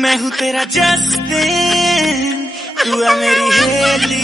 मैं हूँ तेरा जस्टिन तू है मेरी हेली।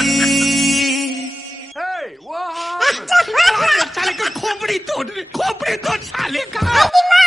खोपड़ी तोड़ खोपड़ी तोड़ साले का।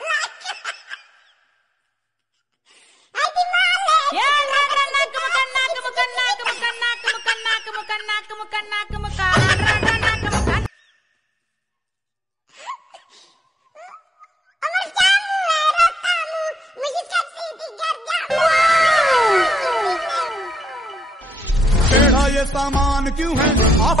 सामान क्यों है आप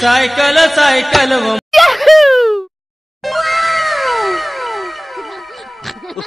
साइकिल साइकिल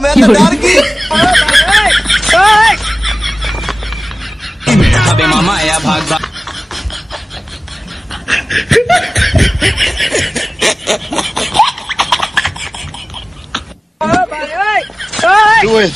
मैं तो डर गई अबे मामा आया भाग भाग Do it!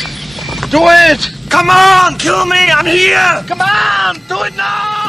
Do it! Come on! Kill me! I'm here! Come on! Do it now!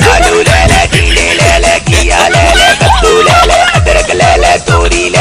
ले ले ले ले ले ले ले ले ले ले ले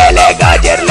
ले ले ले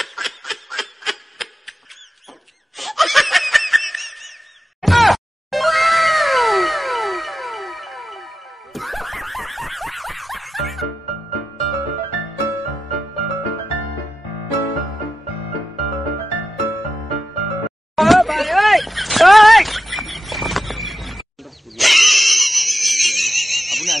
टेढ़ा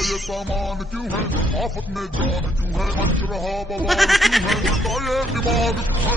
ये सामान क्यों है आफत में जान क्यों है मंच रहा बवाल क्यों है बताए दिमाग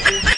क्यों है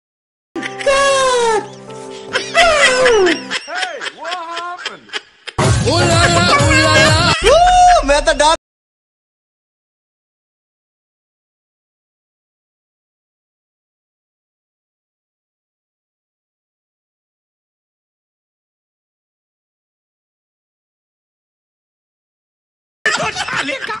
तो साले का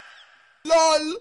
लॉल